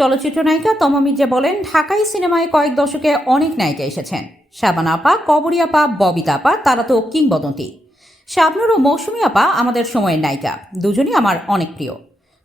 চলচ্চিত্র নায়িকা তমা মির্জা বলেন ঢাকাই সিনেমায় কয়েক দশকে অনেক নায়িকা এসেছেন। শাবানা আপা, কবরী আপা, ববিতা আপা, তারা তো কিংবদন্তি। শাবনুর ও মৌসুমী আপা আমাদের সময়ের নায়িকা। দুজনই আমার অনেক প্রিয়।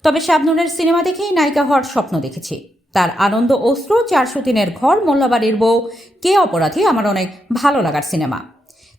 তবে শাবনুরের সিনেমা দেখেই নায়িকা হওয়ার স্বপ্ন দেখেছি। তার আনন্দ অস্ত্র চারশো তিনের ঘর, মোল্লাবাড়ির বউ, কে অপরাধী আমার অনেক ভালো লাগার সিনেমা।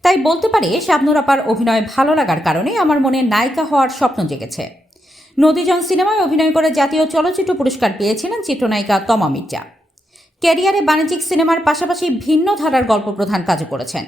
তাই বলতে পারি, শাবনুর আপার অভিনয় ভালো লাগার কারণে আমার মনে নায়িকা হওয়ার স্বপ্ন জেগেছে। নদীজন সিনেমায় অভিনয় করে জাতীয় চলচ্চিত্র পুরস্কার পেয়েছিলেন চিত্রনায়িকা তমা মির্জা। ক্যারিয়ারে বাণিজ্যিক সিনেমার পাশাপাশি ভিন্ন ধারার গল্প প্রধান কাজও করেছেন।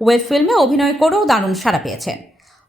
ওয়েব ফিল্মে অভিনয় করেও দারুণ সাড়া পেয়েছেন।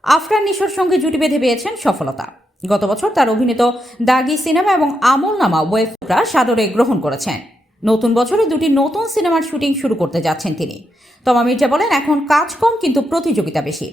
আফরান নিশোর সঙ্গে জুটি বেঁধে পেয়েছেন সফলতা। গত বছর তার অভিনীত দাগি সিনেমা এবং আমল নামা ওয়েবরা সাদরে গ্রহণ করেছেন। নতুন বছরে দুটি নতুন সিনেমার শুটিং শুরু করতে যাচ্ছেন তিনি। তমা মির্জা বলেন, এখন কাজ কম কিন্তু প্রতিযোগিতা বেশি।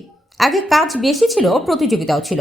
আগে কাজ বেশি ছিল, প্রতিযোগিতাও ছিল।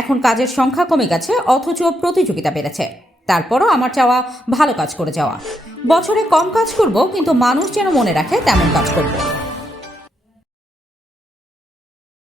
এখন কাজের সংখ্যা কমে গেছে, অথচ প্রতিযোগিতা বেড়েছে। তারপরও আমার চাওয়া ভালো কাজ করে যাওয়া। বছরে কম কাজ করব, কিন্তু মানুষ যেন মনে রাখে তেমন কাজ করব।